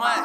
my,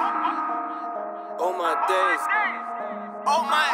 oh my days, oh my,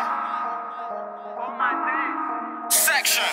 oh my days. Section.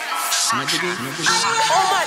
Oh my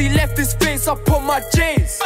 he left his face up on my J's.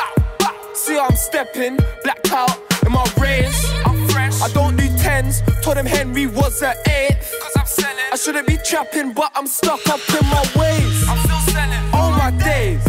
See how I'm stepping, blacked out in my rays. I'm fresh. I don't do tens. Told him Henry was an eight. Cause I'm selling. I shouldn't be trapping, but I'm stuck up in my ways. I'm still selling. All my days.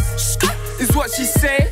Is what she say.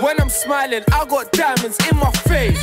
When I'm smiling, I got diamonds in my face.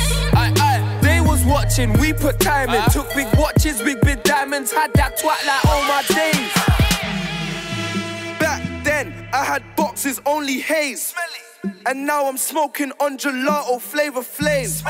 They was watching, we put time in. Took big watches, big big diamonds. Had that twat like all my days. I had boxes, only haze. And now I'm smoking on gelato, flavor flames.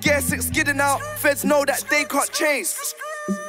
Gear six skidding out, feds know that they can't chase.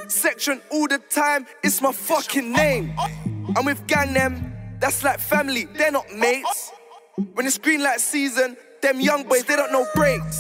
Section all the time, it's my fucking name. I'm with gang them, that's like family, they're not mates. When it's green light season, them young boys, they don't know breaks.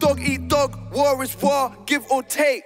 Dog eat dog, war is war, give or take.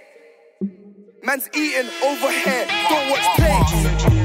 Man's eating over here, don't watch plays.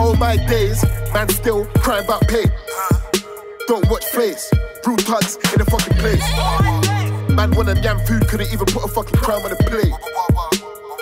All my days, man still crying about pay. Don't watch face, brew tugs in the fucking place. Man wanted yam food, couldn't even put a fucking crown on the plate.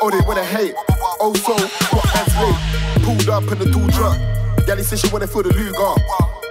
Oh, they wanna hate. Oh, also, what man's late. Pulled up in the tool truck. Yali said she wanna feel the.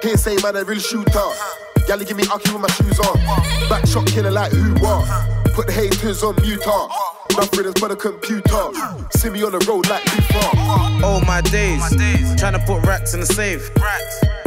Here say man, I really shoot up. Yali give me Aki with my shoes on. Back shot killer like who what? Put the haters on mute up. Nothing is but a computer. See me on the road like too far. Oh my days, trying to put racks in the safe.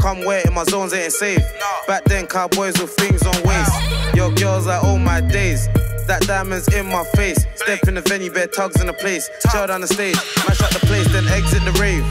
Come where in my zones ain't safe. Back then, cowboys with things on waist. Yo, girls like oh my days. That diamonds in my face. Step in the venue, bare tugs in the place. Chill down the stage, mash up the place, then exit the rave.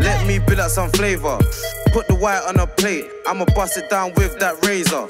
Let me build up some flavor. Put the white on a plate. I'ma bust it down with that razor.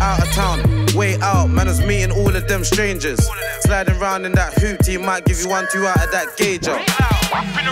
Out of town, way out. Man was meeting all of them strangers. Sliding round in that hoopty, might give you one, two out of that gauger.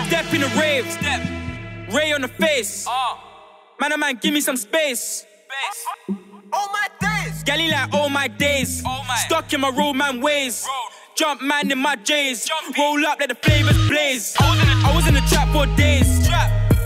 Step in the rave. step, Ray on the face. Man, a man, give me some space. All my days. Galley like all my days. Stuck in my road man ways. Jump man in my J's. Roll up, let the flavors blaze. I was in the trap for days.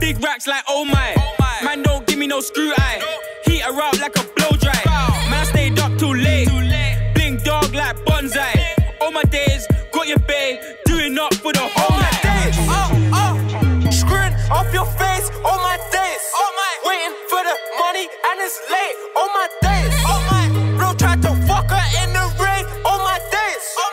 Big racks like oh, oh my. Man, don't give me no screw eye. Heat her out like a